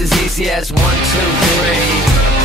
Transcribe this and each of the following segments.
As easy as one, two, three.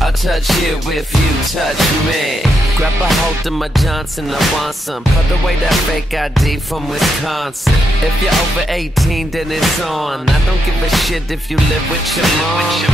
I'll touch you if you touch me. Grab a hold of my Johnson, I want some. Put away that fake ID from Wisconsin. If you're over 18, then it's on. I don't give a shit if you live with your mom.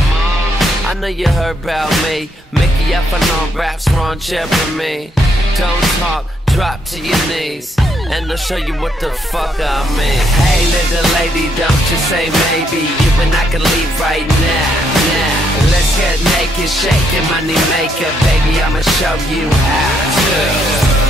I know you heard about me. Mickey Avalon raps, Ron Jeremy. Don't talk, drop to your knees. And I'll show you what the fuck I mean. Hey, little lady, don't you say maybe. You and I can leave right now. Now, let's get naked, shaking money maker. Baby, I'ma show you how to.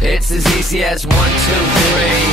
It's as easy as one, two, three.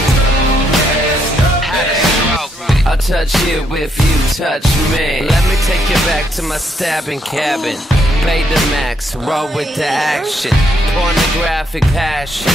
I'll touch you if you touch me. Let me take you back to my stabbing cabin. Betamax, roll with the action. Pornographic passion.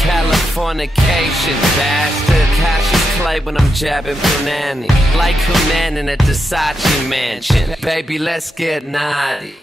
Californication, bastard. Cassius Clay when I'm jabbing Punani. Like Hunan in a Versace mansion. Baby, let's get naughty.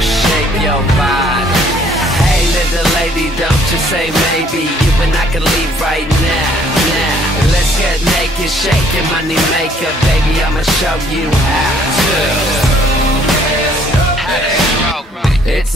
Shape your body. Hey, little lady, don't you say maybe. You and I can leave right now. Now, let's get naked, shaking money maker. Baby, I'ma show you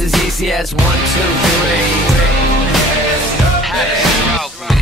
as easy as one, two, three.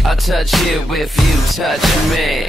I'll touch you if you touch me.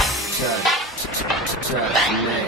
Touch, touch me.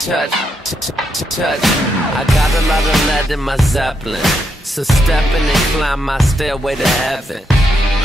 Touch, touch. I got a lot of lead in my Zeppelin. So step in and climb my stairway to heaven.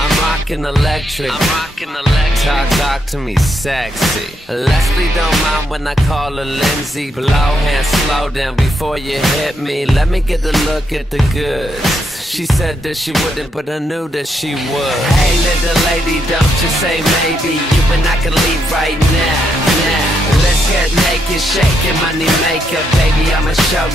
I'm rocking electric. I'm rocking electric. Talk, talk to me sexy. Leslie don't mind when I call her Lindsay. Blow hand, slow down before you hit me. Let me get a look at the goods. She said that she wouldn't, but I knew that she would. Hey, little lady, don't you say maybe. You and I can leave right now. Now, let's get naked, shaking money maker. Baby, I'ma show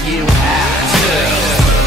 you how to.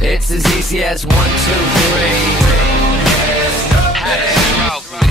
It's as easy as one, two, three.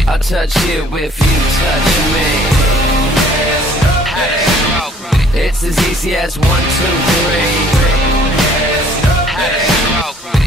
I'll touch you if you touch me. It's as easy as one, two, three.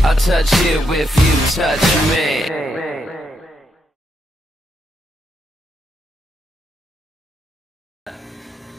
I'll touch you if you touch me.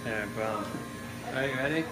There, bro. Are you ready?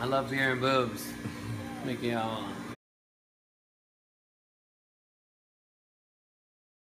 I love beer and boobs. Make it on. Uh,